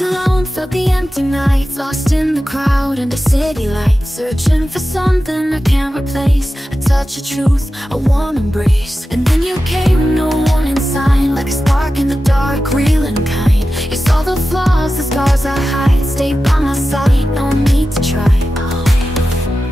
Alone, felt the empty nights Lost in the crowd and the city lights. Searching for something I can't replace. A touch of truth, a warm embrace. And then you came, no warning sign Like a spark in the dark, real and kind. You saw the flaws, the scars I hide. Stay by my side, no need to try.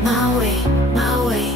My way, my way,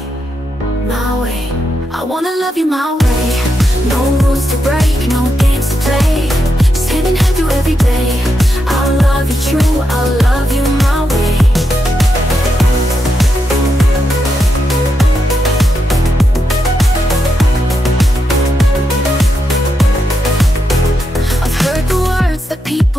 my way. I wanna love you my way. No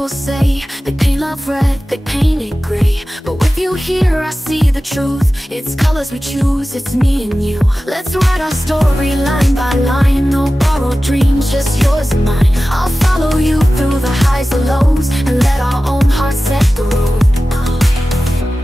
people say They paint love red, they paint it gray. But with you here I see the truth It's colors we choose, it's me and you. Let's write our story line by line No borrowed dreams, just yours and mine. I'll follow you through the highs and lows And let our own hearts set the road.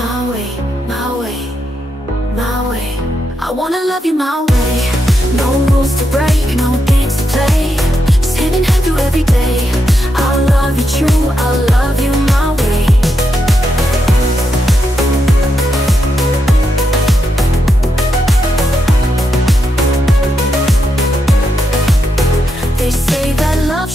My way, my way, my way. I wanna love you my way. No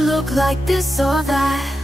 look like this or that.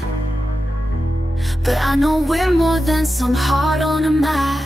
But I know we're more than some heart on a map.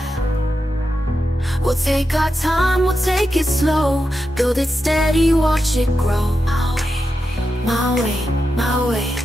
We'll take our time, we'll take it slow. Build it steady, watch it grow. My way, my way, my way,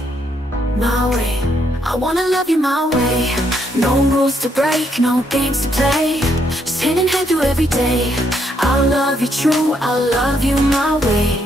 my way. I wanna love you my way. No rules to break, no games to play. Just hand in hand through every day. I'll love you true, I'll love you my way